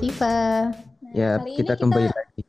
Siva. Nah, Ya, kali kita ini kembali lagi.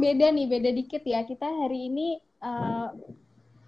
Beda nih, beda dikit ya. Kita hari ini uh,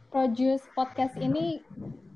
produce podcast ini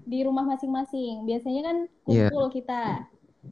di rumah masing-masing. Biasanya kan Iya. kumpul kita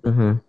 Mhm.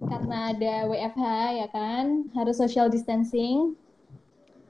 karena ada WFH ya kan, harus social distancing.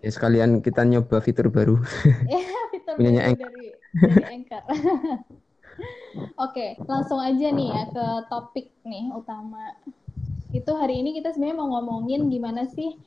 Ya, sekalian kita nyoba fitur baru. Ya, fitur Punyanya baru dari dari Anchor. Oke, langsung aja nih ya ke topik nih utama. Itu hari ini kita sebenarnya mau ngomongin gimana sih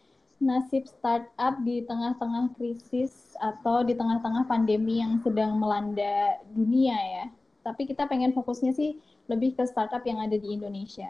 nasib startup di tengah-tengah krisis atau di tengah-tengah pandemi yang sedang melanda dunia ya. Tapi kita pengen fokusnya sih lebih ke startup yang ada di Indonesia.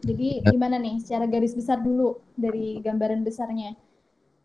Jadi Ya. gimana nih secara garis besar dulu dari gambaran besarnya?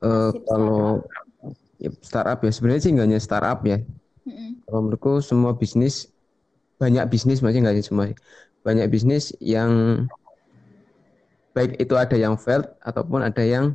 Eh, Nasib kalau ya, startup ya sebenarnya sih nggak hanya startup ya. Mm-mm. Kalau menurutku semua bisnis banyak bisnis maksudnya nggak hanya semua banyak bisnis yang baik itu ada yang failed ataupun ada yang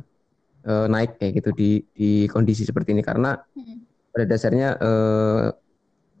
eh, naik kayak gitu di di kondisi seperti ini. Karena Mm-mm. pada dasarnya eh,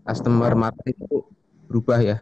customer market itu berubah ya.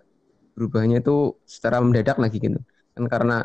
Berubahnya itu secara mendadak lagi gitu. Kan karena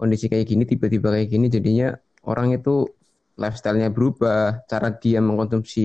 kondisi kayak gini tiba-tiba kayak gini jadinya orang itu lifestyle-nya berubah cara dia mengkonsumsi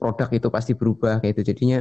produk itu pasti berubah kayak gitu. Jadinya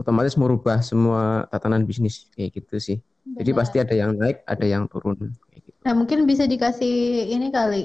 otomatis merubah semua tatanan bisnis kayak gitu sih jadi Benar. pasti ada yang naik ada yang turun gitu Nah, mungkin bisa dikasih ini kali.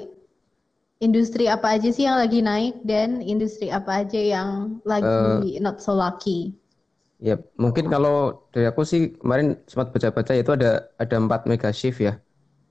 Industri apa aja sih yang lagi naik dan industri apa aja yang lagi not so lucky? Ya, mungkin kalau dari aku sih kemarin sempat baca-baca itu ada ada empat mega shift ya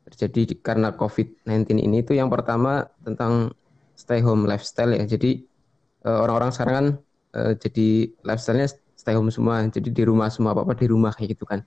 terjadi di- karena COVID-19 ini itu yang pertama tentang stay home lifestyle ya. Jadi eh, orang-orang sekarang kan eh, jadi lifestyle-nya stay home semua, jadi di rumah semua apa-apa di rumah kayak gitu kan.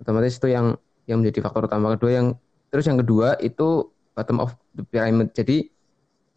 Otomatis itu yang yang menjadi faktor utama kedua yang terus yang kedua itu bottom of the pyramid. Jadi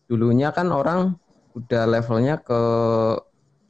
dulunya kan orang udah levelnya ke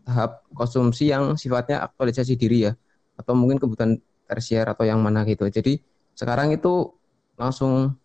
tahap konsumsi yang sifatnya aktualisasi diri ya atau mungkin kebutuhan tersier atau yang mana gitu jadi sekarang itu langsung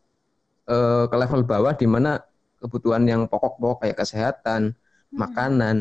eh, ke level bawah di mana kebutuhan yang pokok-pokok kayak kesehatan Mm-mm. makanan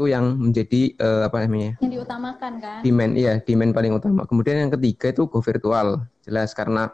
itu yang menjadi eh, apa namanya yang diutamakan kan? demand iya demand paling utama kemudian yang ketiga itu go virtual jelas karena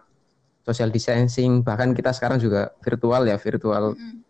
social distancing bahkan kita sekarang juga virtual ya virtual Mm-mm.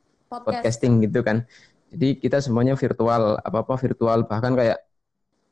podcasting gitu kan. Jadi kita semuanya virtual, apa-apa virtual. Bahkan kayak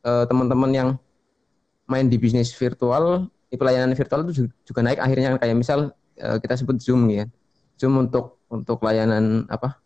eh, teman-teman yang main di bisnis virtual, di pelayanan virtual itu ju- juga naik akhirnya kayak misal eh, kita sebut Zoom ya. Zoom untuk untuk layanan apa?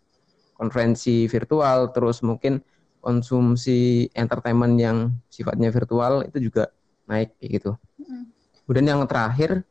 konferensi virtual, terus mungkin konsumsi entertainment yang sifatnya virtual itu juga naik kayak gitu. Mm-mm. Kemudian yang terakhir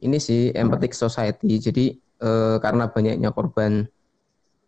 ini sih empathic society. Jadi eh, karena banyaknya korban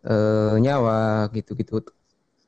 eh, nyawa gitu-gitu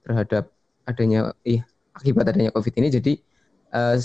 terhadap adanya ih akibat adanya COVID ini jadi eh,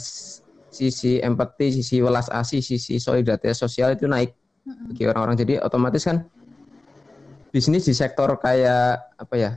sisi empati, sisi welas asih, sisi solidaritas sosial itu naik Mm-mm. bagi orang-orang. Jadi otomatis kan bisnis di sektor kayak apa ya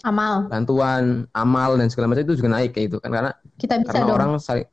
Amal, bantuan, amal dan segala macam itu juga naik kayak gitu kan karena kita bisa karena dong. orang saling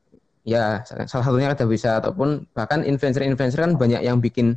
ya salah satunya ada bisa ataupun bahkan influencer-influencer kan banyak yang bikin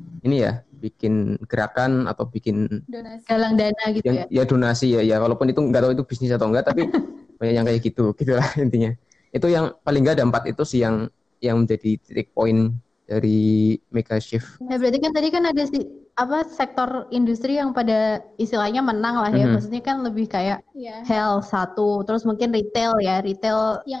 ini ya bikin gerakan atau bikin Donasi. galang dana gitu yang ya. ya donasi ya ya walaupun itu nggak tahu itu bisnis atau enggak tapi banyak yang kayak gitu gitulah intinya itu yang paling nggak ada empat itu sih yang yang menjadi titik poin dari mega shift Nah, berarti kan tadi kan ada si apa sektor industri yang pada istilahnya menang lah ya. Mhm. Maksudnya kan lebih kayak Iya. health satu, terus mungkin retail ya, retail Yang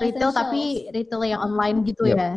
retail essentials. tapi retail yang online gitu Yep. ya.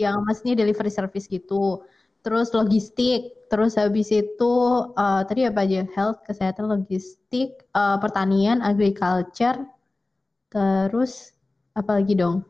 Yang maksudnya delivery service gitu. Terus logistik, terus habis itu eh, tadi apa aja? Health, kesehatan, logistik, eh, pertanian, agriculture, terus apa lagi dong?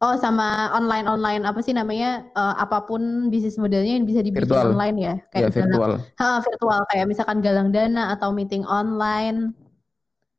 Oh, sama online-online apa sih namanya? eh, apa pun bisnis modelnya yang bisa dibikin Virtual. online ya, ya kayak galang- virtual Ha, virtual kayak misalkan galang dana atau meeting online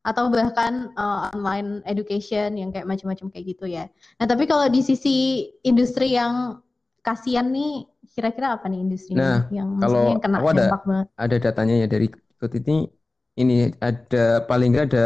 atau bahkan uh, online education yang kayak macam-macam kayak gitu ya. Nah, tapi kalau di sisi industri yang kasihan nih, kira-kira apa nih industri Nah, yang kalau yang kena ada- banget? ada datanya ya dari ikut ini ini ada paling nggak ada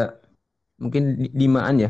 mungkin li- limaan ya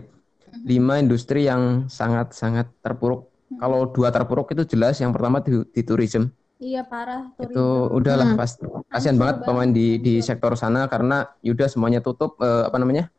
lima industri yang sangat sangat terpuruk kalau dua terpuruk itu jelas yang pertama di, di tourism Iya parah itu tourism. udahlah Hmm. pas kasihan banget pemain di di sektor sana karena yaudah semuanya tutup eh, apa namanya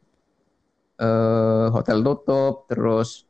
eh hotel tutup terus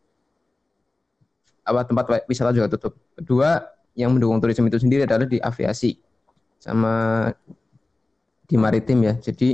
apa tempat wisata juga tutup. Kedua, yang mendukung turisme itu sendiri adalah di aviasi sama di maritim ya. Jadi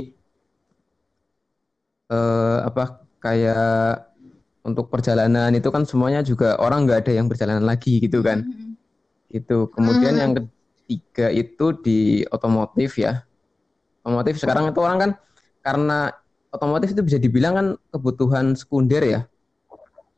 eh, apa kayak untuk perjalanan itu kan semuanya juga orang nggak ada yang berjalan lagi gitu kan. Mm-mm. Itu. Kemudian yang ketiga itu di otomotif ya. Otomotif sekarang itu orang kan karena otomotif itu bisa dibilang kan kebutuhan sekunder ya.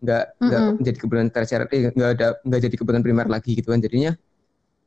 Nggak nggak Mm-mm. menjadi kebutuhan tersier, eh, nggak ada nggak jadi kebutuhan primer lagi gitu kan. Jadinya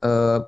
eh,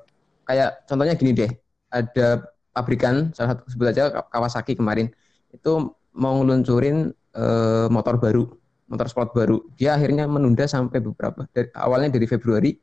kayak contohnya gini deh. Ada pabrikan salah satu sebut aja Kawasaki kemarin itu mau ngeluncurin eh, motor baru, motor sport baru. Dia akhirnya menunda sampai beberapa dari awalnya dari Februari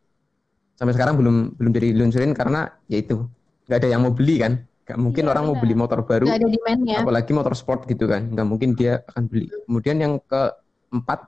sampai sekarang belum belum jadi luncurin karena ya itu nggak ada yang mau beli kan nggak mungkin Iya, orang mau benar. beli motor baru ada demand-nya. apalagi motor sport gitu kan nggak mungkin dia akan beli kemudian yang keempat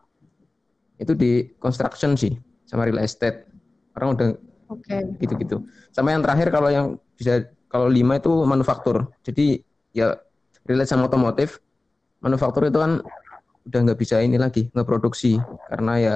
itu di construction sih sama real estate orang udah Oke. gitu-gitu sama yang terakhir kalau yang bisa kalau lima itu manufaktur jadi ya relate sama otomotif manufaktur itu kan udah nggak bisa ini lagi nggak produksi karena ya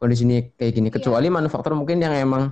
kondisinya kayak gini Iya. kecuali manufaktur mungkin yang emang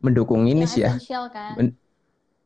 mendukung ini sih ya esensial kan. Men-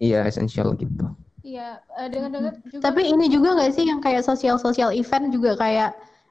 iya esensial gitu Iya, eh, dengar-dengar juga Tapi ini juga nggak sih yang kayak sosial-sosial event juga kayak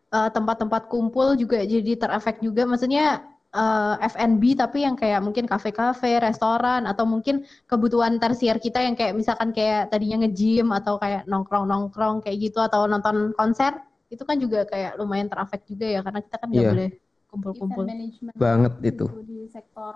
eh, tempat-tempat kumpul juga jadi terefek juga. Maksudnya eh, F&B tapi yang kayak mungkin kafe-kafe, restoran atau mungkin kebutuhan tersier kita yang kayak misalkan kayak tadinya nge-gym atau kayak nongkrong-nongkrong kayak gitu atau nonton konser itu kan juga kayak lumayan terefek juga ya karena kita kan nggak Iya. boleh kumpul-kumpul. management Banget itu. gitu di sektor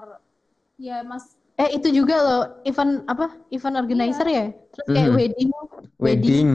ya Mas Eh itu juga loh event apa? Event organizer ya? Terus kayak Mhm. wedding, wedding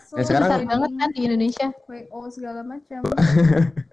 so, Nah, sekarang- besar banget kan di Indonesia. WO segala macam.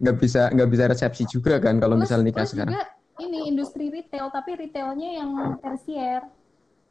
nggak bisa nggak bisa resepsi juga kan kalau Plus- misal nikah plus sekarang juga ini industri retail tapi retailnya yang tersier.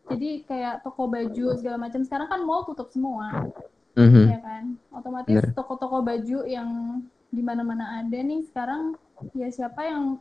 Jadi kayak toko baju segala macam sekarang kan mall tutup semua, Mhm. ya kan? Otomatis toko-toko baju yang di mana-mana ada nih sekarang ya siapa yang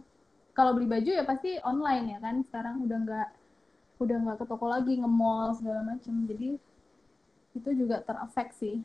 kalau beli baju ya pasti online ya kan? Sekarang udah nggak udah nggak ke toko lagi nge-mall segala macam. Jadi itu juga terefek sih.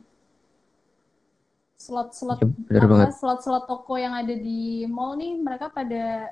Slot-slot Ya, apa slot-slot toko yang ada di mall nih mereka pada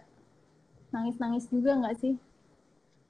nangis-nangis juga nggak sih?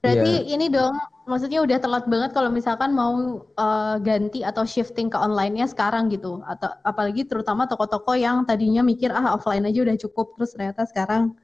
Berarti ini dong, maksudnya udah telat banget kalau misalkan mau eh, ganti atau shifting ke online-nya sekarang gitu. Atau apalagi terutama toko-toko yang tadinya mikir ah offline aja udah cukup, terus ternyata sekarang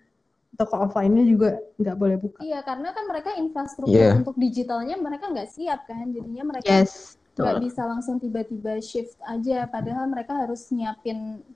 toko offline-nya juga nggak boleh buka. Iya karena kan mereka infrastruktur Iya. untuk digitalnya mereka nggak siap kan, jadinya mereka Yes, nggak bisa langsung tiba-tiba shift aja. Padahal mereka harus nyiapin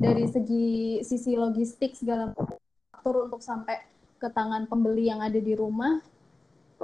dari segi sisi logistik segala faktor untuk sampai ke tangan pembeli yang ada di rumah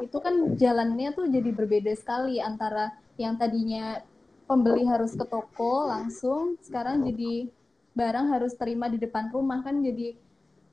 itu kan jalannya tuh jadi berbeda sekali antara yang tadinya pembeli harus ke toko langsung sekarang jadi barang harus terima di depan rumah kan jadi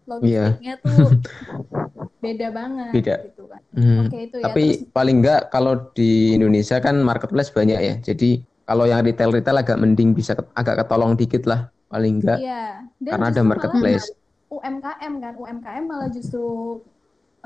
logistiknya tuh beda banget Beda. gitu kan. Mhm. Oke itu ya. Tapi Terus paling enggak kalau di Indonesia kan marketplace banyak ya. Jadi kalau yang retail-retail agak mending bisa ke- agak ketolong dikit lah paling enggak iya. Dan karena ada marketplace. UMKM kan, UMKM malah justru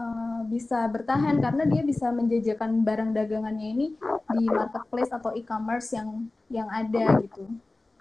uh, bisa bertahan karena dia bisa menjajakan barang dagangannya ini di marketplace atau e-commerce yang yang ada gitu.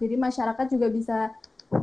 Jadi masyarakat juga bisa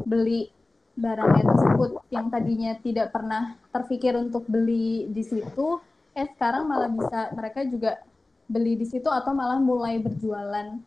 beli barangnya tersebut yang tadinya tidak pernah terpikir untuk beli di situ, eh sekarang malah bisa mereka juga beli di situ atau malah mulai berjualan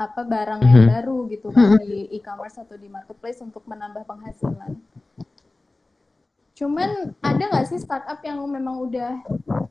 apa barang yang Mhm. baru gitu kan di e-commerce atau di marketplace untuk menambah penghasilan. Cuman ada nggak sih startup yang memang udah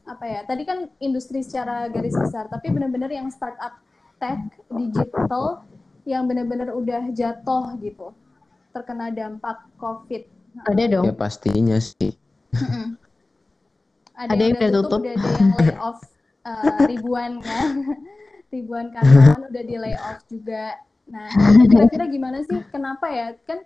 apa ya? Tadi kan industri secara garis besar, tapi benar-benar yang startup tech digital yang benar-benar udah jatuh gitu, terkena dampak COVID. Ada dong. Ya pastinya sih. Ada, Ada yang yang udah tutup, tutup. udah ada yang lay off eh, ribuan kan, ribuan karyawan udah di lay off juga. Nah, kira-kira gimana sih? Kenapa ya? Kan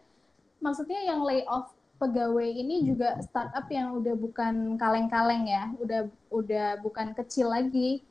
maksudnya yang lay off pegawai ini juga startup yang udah bukan kaleng-kaleng ya, udah udah bukan kecil lagi.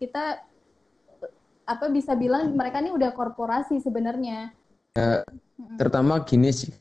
Kita apa bisa bilang mereka ini udah korporasi sebenarnya. Mm-mm. Terutama gini sih.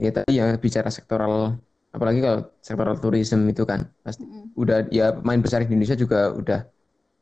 Ya tadi ya bicara sektoral apalagi kalau sektoral tourism itu kan pasti Mm-mm. udah ya pemain besar Indonesia juga udah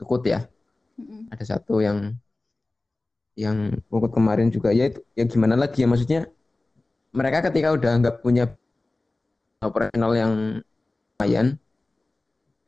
ikut ya. Mm-mm. Ada satu yang yang ikut kemarin juga ya itu ya gimana lagi ya maksudnya mereka ketika udah nggak punya operasional yang lumayan.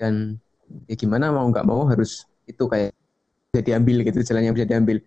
Dan ya gimana mau nggak mau harus itu kayak bisa diambil gitu jalan yang bisa diambil.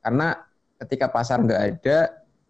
Karena ketika pasar nggak ada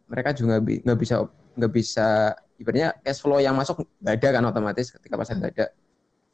mereka juga nggak bisa nggak bisa ibaratnya cash flow yang masuk nggak ada kan otomatis ketika pasar nggak ada.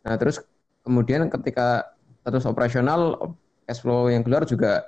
Nah terus kemudian ketika terus operasional cash flow yang keluar juga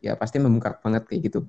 ya pasti membengkak banget kayak gitu.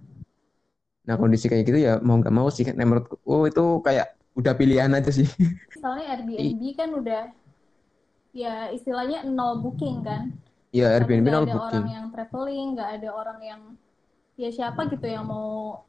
Nah kondisi kayak gitu ya mau nggak mau sih menurutku oh, itu kayak udah pilihan aja sih. Soalnya Airbnb kan udah ya istilahnya nol booking kan. Iya, Airbnb nol ada booking. orang yang traveling, nggak ada orang yang ya siapa gitu yang mau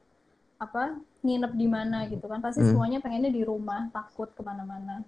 apa nginep di mana gitu kan. Pasti hmm. semuanya pengennya di rumah takut ke mana-mana.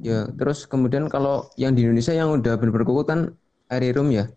Ya terus kemudian kalau yang di Indonesia yang udah benar-benar kuku kan Eri Room ya?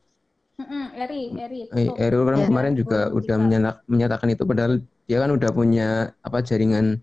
Mm Eri Eri Eri Room ya, kemarin juga udah menyatak, menyatakan itu padahal dia kan udah punya apa jaringan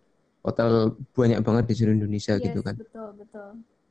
hotel banyak banget di seluruh Indonesia yes, gitu kan betul betul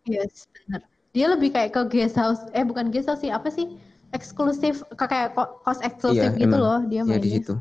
yes benar dia lebih kayak ke guest house eh bukan guest house sih apa sih eksklusif kayak kos eksklusif iya, gitu emang. loh dia mainnya. Ya di situ.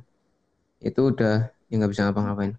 Itu udah ya nggak bisa ngapa-ngapain.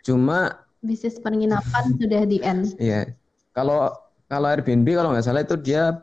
Cuma bisnis penginapan sudah di end. Iya. Kalau kalau Airbnb kalau nggak salah itu dia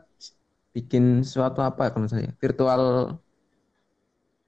bikin suatu apa kalau saya virtual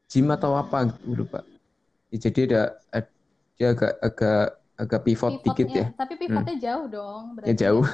gym atau apa gitu lupa. Ya, jadi ada dia agak agak agak pivot Pivotnya, dikit ya. Tapi pivotnya hmm. jauh dong. Ya, berarti. Ya jauh.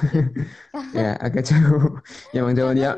ya agak jauh. ya emang jauh ya.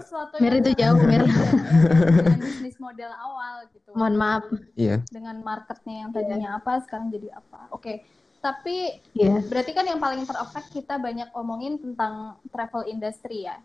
Mir itu jauh Mir. dengan bisnis model awal gitu. Mohon maaf. Iya. Dengan marketnya yang tadinya yeah. apa sekarang jadi apa. Oke. Okay. Tapi yeah. berarti kan yang paling terefek kita banyak omongin tentang travel industry ya.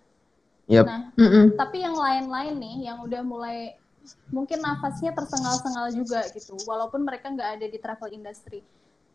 Yep. Nah, mm -mm. tapi yang lain-lain nih yang udah mulai mungkin nafasnya tersengal-sengal juga gitu. Walaupun mereka nggak ada di travel industry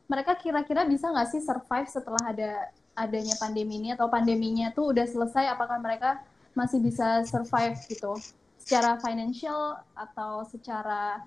mereka kira-kira bisa nggak sih survive setelah ada adanya pandemi ini atau pandeminya tuh udah selesai apakah mereka masih bisa survive gitu? Secara financial atau secara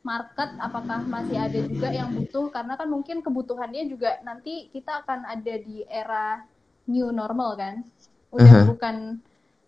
market apakah masih ada juga yang butuh? Karena kan mungkin kebutuhannya juga nanti kita akan ada di era new normal kan? Udah uh -huh. bukan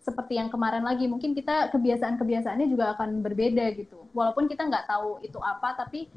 seperti yang kemarin lagi. Mungkin kita kebiasaan-kebiasaannya juga akan berbeda gitu. Walaupun kita nggak tahu itu apa tapi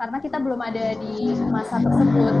karena kita belum ada di masa tersebut.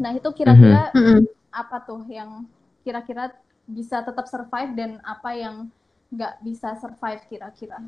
Nah itu kira-kira mm -hmm. apa tuh yang kira-kira bisa tetap survive dan apa yang nggak bisa survive kira-kira?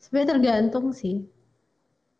Sebenarnya tergantung sih.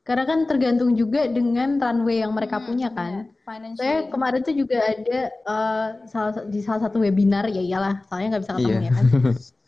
Karena kan tergantung juga dengan runway yang mereka hmm, punya kan. Yeah, Saya kemarin tuh juga ada uh, salah, di salah satu webinar ya iyalah, soalnya nggak bisa ketemu yeah. ya kan.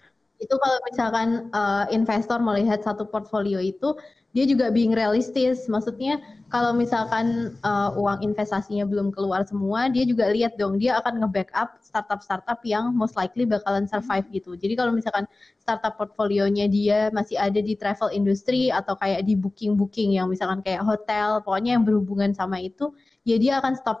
itu kalau misalkan uh, investor melihat satu portfolio itu dia juga being realistis. Maksudnya kalau misalkan uh, uang investasinya belum keluar semua, dia juga lihat dong dia akan nge-backup startup-startup yang most likely bakalan survive gitu. Jadi kalau misalkan startup portfolionya dia masih ada di travel industry atau kayak di booking-booking yang misalkan kayak hotel, pokoknya yang berhubungan sama itu, ya dia akan stop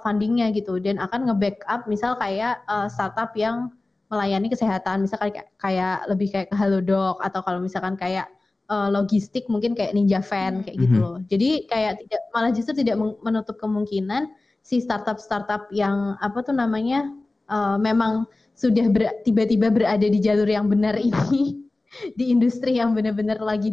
fundingnya gitu dan akan nge-backup misal kayak uh, startup yang melayani kesehatan, misalkan kayak, kayak lebih kayak ke Halodoc atau kalau misalkan kayak uh, logistik mungkin kayak Ninja Van kayak gitu mhm. loh. Jadi kayak tidak malah justru tidak menutup kemungkinan si startup-startup yang apa tuh namanya uh, memang sudah tiba-tiba berada di jalur yang benar ini di industri yang benar-benar lagi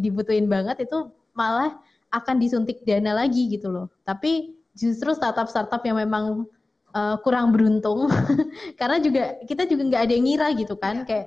dibutuhin banget itu malah akan disuntik dana lagi gitu loh. Tapi justru startup-startup yang memang uh, kurang beruntung. Karena juga kita juga nggak ada yang ngira gitu kan. Iya. kayak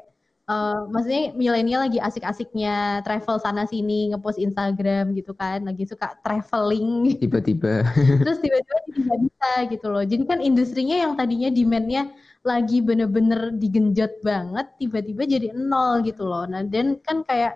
uh, maksudnya milenial lagi asik-asiknya travel sana sini ngepost Instagram gitu kan. Lagi suka traveling. Tiba-tiba. Terus tiba-tiba tidak bisa gitu loh. Jadi kan industrinya yang tadinya demandnya lagi bener-bener digenjot banget tiba-tiba jadi nol gitu loh. Nah dan kan kayak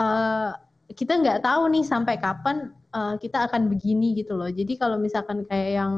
uh, kita nggak tahu nih sampai kapan uh, kita akan begini gitu loh. Jadi kalau misalkan kayak yang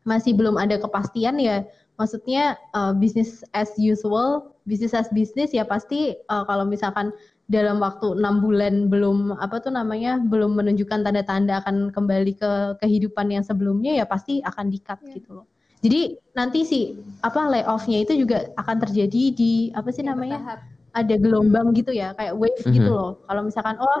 masih belum ada kepastian ya maksudnya uh, business as usual bisnis as bisnis ya pasti uh, kalau misalkan dalam waktu enam bulan belum apa tuh namanya belum menunjukkan tanda-tanda akan kembali ke kehidupan yang sebelumnya ya pasti akan dikat yeah. gitu loh. Jadi nanti sih apa layoffnya itu juga akan terjadi di apa sih ya, namanya bertahap. ada gelombang gitu ya kayak wave mm -hmm. gitu loh. Kalau misalkan oh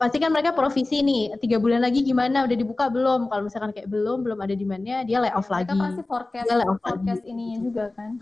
pasti kan mereka provisi nih tiga bulan lagi gimana udah dibuka belum? Kalau misalkan kayak belum belum ada demandnya dia layoff mereka lagi. Mereka pasti forecast dia layoff forecast lagi. ininya juga kan.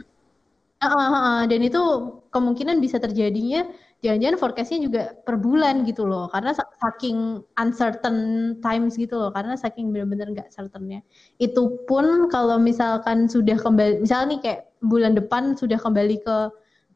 Uh, uh, uh, dan itu kemungkinan bisa terjadinya jangan-jangan forecastnya juga per bulan gitu loh karena saking uncertain times gitu loh karena saking benar-benar nggak certainnya itu pun kalau misalkan sudah kembali misalnya nih kayak bulan depan sudah kembali ke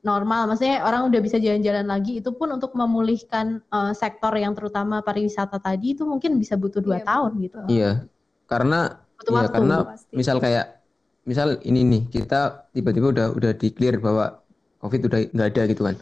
normal maksudnya orang udah bisa jalan-jalan lagi itu pun untuk memulihkan uh, sektor yang terutama pariwisata tadi itu mungkin bisa butuh dua iya, tahun gitu iya karena butuh iya, karena pasti. misal kayak misal ini nih kita tiba-tiba udah udah di clear bahwa covid udah nggak ada gitu kan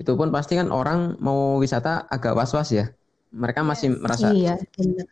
itu pun pasti kan orang mau wisata agak was-was ya. Mereka masih yes. merasa iya,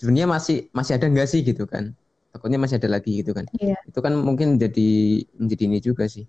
sebenarnya masih masih ada nggak sih gitu kan? Takutnya masih ada lagi gitu kan? Iya. Itu kan mungkin jadi menjadi ini juga sih.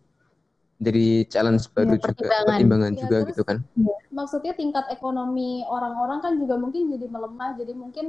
Jadi challenge baru ya, juga, pertimbangan ya, juga terus, gitu kan? Ya. Maksudnya tingkat ekonomi orang-orang kan juga mungkin jadi melemah. Jadi mungkin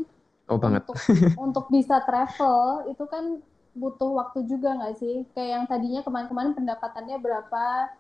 oh, banget. untuk untuk bisa travel itu kan butuh waktu juga nggak sih? Kayak yang tadinya kemarin-kemarin pendapatannya berapa,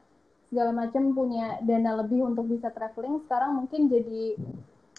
segala macam punya dana lebih untuk bisa traveling sekarang mungkin jadi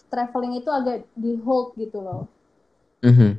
traveling itu agak di hold gitu loh. Mm-hmm.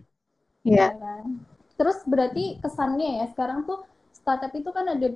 Iya. Yeah. kan? Terus berarti kesannya ya sekarang tuh startup itu kan ada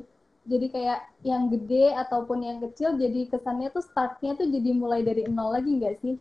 jadi kayak yang gede ataupun yang kecil jadi kesannya tuh startnya tuh jadi mulai dari nol lagi nggak sih?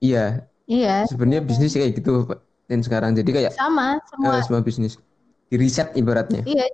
Iya. Iya. Sebenarnya bisnis kayak gitu dan sekarang jadi kayak sama semua uh, semua bisnis di riset ibaratnya. Iya.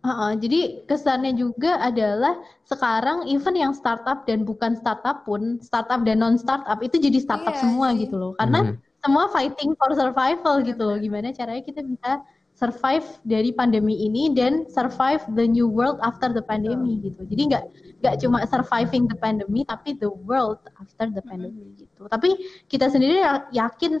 Uh, jadi kesannya juga adalah sekarang even yang startup dan bukan startup pun startup dan non startup itu jadi startup yeah, semua sih. gitu loh karena hmm. semua fighting for survival gitu loh gimana caranya kita bisa survive dari pandemi ini dan survive the new world after the pandemic gitu jadi nggak nggak cuma surviving the pandemic tapi the world after the pandemic gitu tapi kita sendiri ya, yakin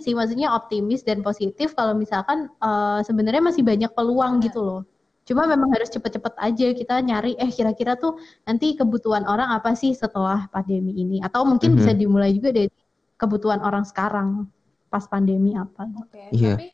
sih maksudnya optimis dan positif kalau misalkan uh, sebenarnya masih banyak peluang gitu loh Cuma memang harus cepet-cepet aja kita nyari eh kira-kira tuh nanti kebutuhan orang apa sih setelah pandemi ini atau mungkin mm -hmm. bisa dimulai juga dari kebutuhan orang sekarang pas pandemi apa. Oke. Okay. Yeah. Tapi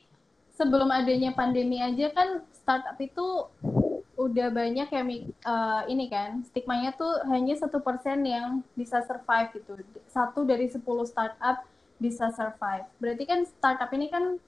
sebelum adanya pandemi aja kan startup itu udah banyak yang uh, ini kan stigmanya tuh hanya satu persen yang bisa survive gitu. Satu dari sepuluh startup bisa survive. Berarti kan startup ini kan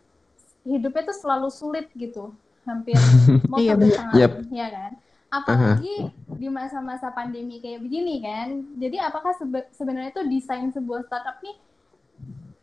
hidupnya tuh selalu sulit gitu hampir mau iya, yep. ya kan apalagi uh-huh. di masa-masa pandemi kayak begini kan jadi apakah sebe sebenarnya itu desain sebuah startup nih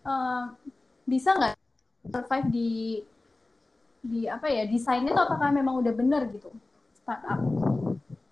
uh, bisa nggak survive di di apa ya desainnya tuh apakah memang udah bener gitu startup?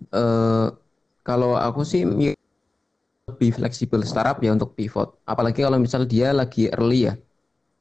Uh, kalau aku sih lebih fleksibel startup ya untuk pivot. Apalagi kalau misal dia lagi early ya.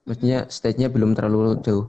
Maksudnya stage-nya belum terlalu jauh.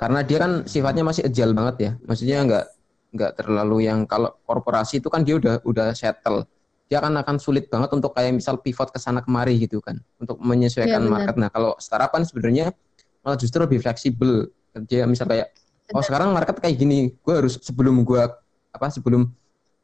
Karena dia kan sifatnya masih agile banget ya. Maksudnya nggak nggak terlalu yang kalau korporasi itu kan dia udah udah settle. Dia kan akan sulit banget untuk kayak misal pivot ke sana kemari gitu kan. Untuk menyesuaikan ya, market. Nah kalau startup kan sebenarnya malah justru lebih fleksibel dia misal kayak oh sekarang market kayak gini gue harus sebelum gue apa sebelum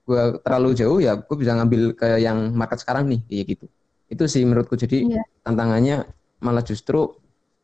gue terlalu jauh ya gue bisa ngambil ke yang market sekarang nih kayak gitu itu sih menurutku jadi ya. tantangannya malah justru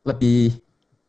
lebih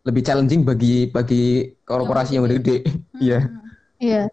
lebih challenging bagi bagi korporasi yang udah gede. Iya. Iya.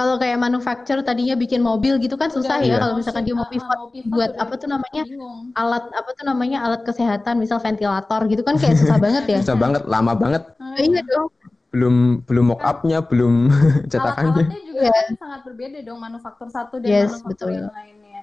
Kalau kayak manufacturer tadinya bikin mobil gitu kan susah ya, ya kalau misalkan dia mau pivot, buat apa tuh namanya alat apa tuh namanya alat kesehatan misal ventilator gitu kan kayak susah banget ya. Susah banget, lama banget. iya dong. Belum belum mock upnya, belum cetakannya. Alat-alatnya juga yeah. kan sangat berbeda dong manufaktur satu dan yes, manufaktur betul. yang lainnya.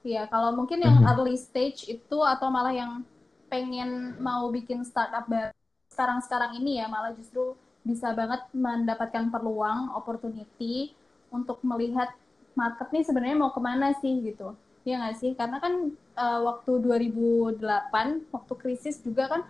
Iya, kalau mungkin yang mm-hmm. early stage itu atau malah yang pengen mau bikin startup baru sekarang-sekarang ini ya malah justru bisa banget mendapatkan peluang, opportunity untuk melihat market nih sebenarnya mau ke mana sih gitu. Ya nggak sih? Karena kan uh, waktu 2008, waktu krisis juga kan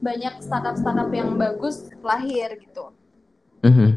banyak startup-startup yang bagus lahir gitu. Mm-hmm.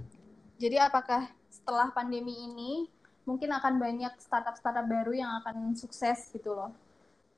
Jadi apakah setelah pandemi ini mungkin akan banyak startup-startup baru yang akan sukses gitu loh?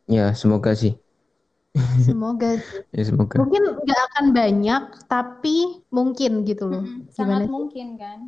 Ya, semoga sih. Semoga ya, semoga. Mungkin nggak akan banyak, tapi mungkin gitu loh. Hmm, sangat Gimana? mungkin kan?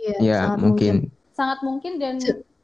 Iya, ya, sangat mungkin. mungkin. Sangat mungkin dan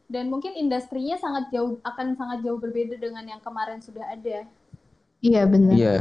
dan mungkin industrinya sangat jauh akan sangat jauh berbeda dengan yang kemarin sudah ada. Iya benar. Iya.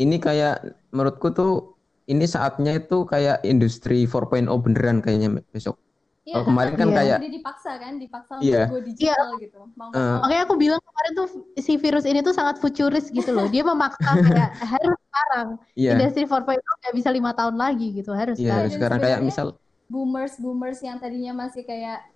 Ini kayak menurutku tuh ini saatnya itu kayak industri 4.0 beneran kayaknya besok. Iya, Kalau kemarin kan iya. kayak jadi dipaksa kan, dipaksa iya. untuk go digital iya. gitu. Mau uh, Makanya aku bilang kemarin tuh si virus ini tuh sangat futuris gitu loh. Dia memaksa kayak harus sekarang. Iya. Industri 4.0 nggak bisa lima tahun lagi gitu, harus iya, sekarang. sekarang kayak misal boomers boomers yang tadinya masih kayak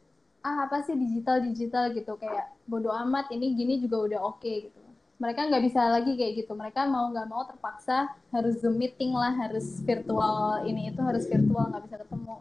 ah apa sih digital digital? gitu. Kayak bodo amat ini gini juga udah oke okay, gitu. Mereka nggak bisa lagi kayak gitu. Mereka mau nggak mau terpaksa harus zoom meeting lah harus virtual ini itu harus virtual nggak bisa ketemu.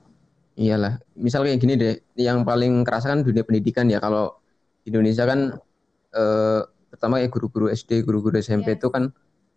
Iyalah. Misal kayak gini deh yang paling kerasa kan dunia pendidikan ya. Kalau Indonesia kan eh, pertama ya guru-guru SD guru-guru SMP yes. itu kan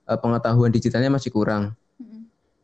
eh, pengetahuan digitalnya masih kurang.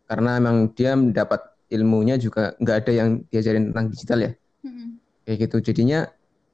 Karena emang dia mendapat ilmunya juga nggak ada yang diajarin tentang digital ya mm-hmm. kayak gitu jadinya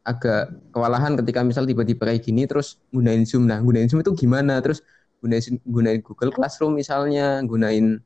agak kewalahan ketika misal tiba-tiba kayak gini terus gunain Zoom. Nah, gunain Zoom itu gimana? Terus gunain gunain Google Classroom misalnya, gunain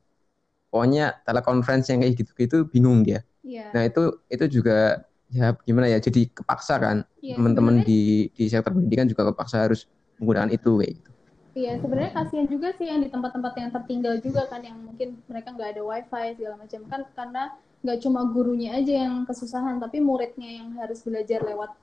pokoknya telekonferensi yang kayak gitu-gitu bingung dia. Yeah. Nah, itu itu juga ya gimana ya? Jadi kepaksa kan yeah, teman-teman di di sektor pendidikan juga kepaksa harus menggunakan itu kayak gitu. Iya, sebenarnya kasihan juga sih yang di tempat-tempat yang tertinggal juga kan yang mungkin mereka nggak ada wifi segala macam kan karena nggak cuma gurunya aja yang kesusahan tapi muridnya yang harus belajar lewat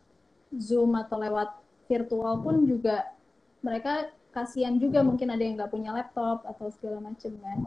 Zoom atau lewat virtual pun juga mereka kasihan juga mungkin ada yang nggak punya laptop atau segala macam kan.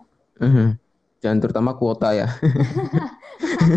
Mm-hmm. Dan terutama kuota ya.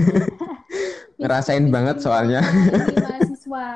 Ngerasain banget soalnya. mahasiswa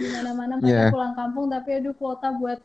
di mana-mana mereka yeah. pulang kampung tapi aduh kuota buat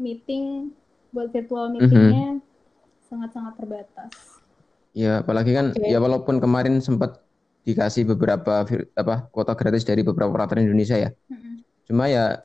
meeting, buat virtual mm-hmm. meetingnya mm-hmm. sangat-sangat terbatas. Ya, apalagi kan okay. ya walaupun kemarin sempat dikasih beberapa apa kuota gratis dari beberapa operator Indonesia ya. Mm-hmm Cuma ya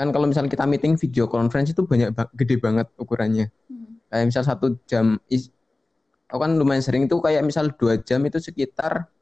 kan kalau misalnya kita meeting video conference itu banyak gede banget ukurannya. Hmm. Kayak misal satu jam, is, aku kan lumayan sering itu kayak misal dua jam itu sekitar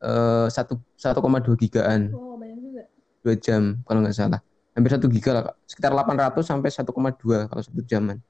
eh, satu satu koma dua gigaan. Oh banyak juga. Dua jam kalau nggak salah. Hampir satu giga lah, sekitar 800 sampai 1,2 kalau satu jaman.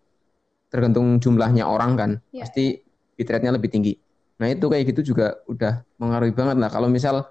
Tergantung jumlahnya orang kan, yeah. pasti bitrate-nya lebih tinggi. Nah itu kayak gitu juga udah mengaruhi banget lah. Kalau misal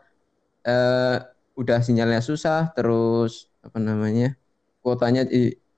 eh, udah sinyalnya susah terus apa namanya kuotanya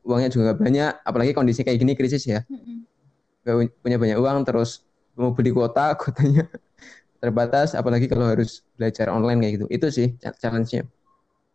uangnya juga gak banyak apalagi kondisi kayak gini krisis ya gak punya banyak uang terus mau beli kuota kuotanya terbatas apalagi kalau harus belajar online kayak gitu itu sih challenge-nya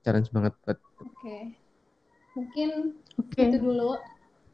challenge banget buat oke okay. Mungkin okay. itu dulu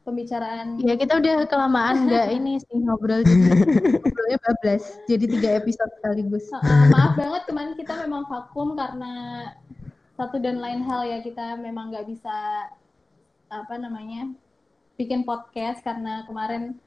pembicaraan. Ya kita udah kelamaan nggak ini sih ngobrol jadi ngobrolnya bablas jadi tiga episode sekaligus. Uh, uh, maaf banget kemarin kita memang vakum karena satu dan lain hal ya kita memang nggak bisa apa namanya bikin podcast karena kemarin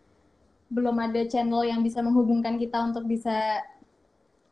belum ada channel yang bisa menghubungkan kita untuk bisa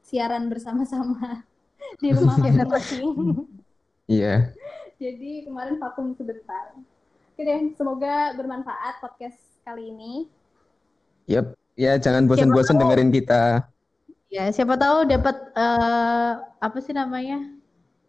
siaran bersama-sama di rumah masing-masing. Iya. Jadi kemarin vakum sebentar. Oke deh, semoga bermanfaat podcast kali ini. Yep, ya jangan bosan-bosan dengerin kita. Ya, siapa tahu dapat uh, apa sih namanya?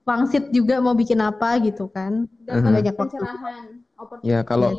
Wangsit juga mau bikin apa gitu kan. Dan uh -huh. banyak pencerahan. Ya, kalau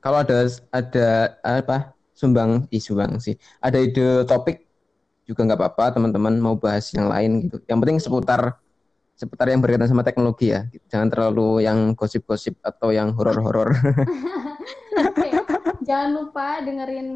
kalau ada ada apa? Sumbang, i sumbang sih. Ada ide topik juga nggak apa-apa teman-teman mau bahas yang lain gitu. Yang penting seputar seputar yang berkaitan sama teknologi ya. Jangan terlalu yang gosip-gosip atau yang horor-horor. okay. Jangan lupa dengerin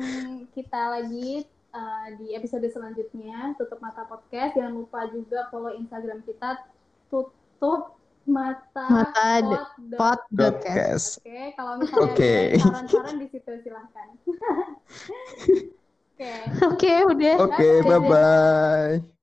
kita lagi uh, di episode selanjutnya tutup mata podcast. Jangan lupa juga follow Instagram kita tutup mata, mata podcast. Oke, okay. kalau misalnya okay. saran-saran di situ silahkan. Oke. Oke, okay, udah. Oke, okay, bye bye.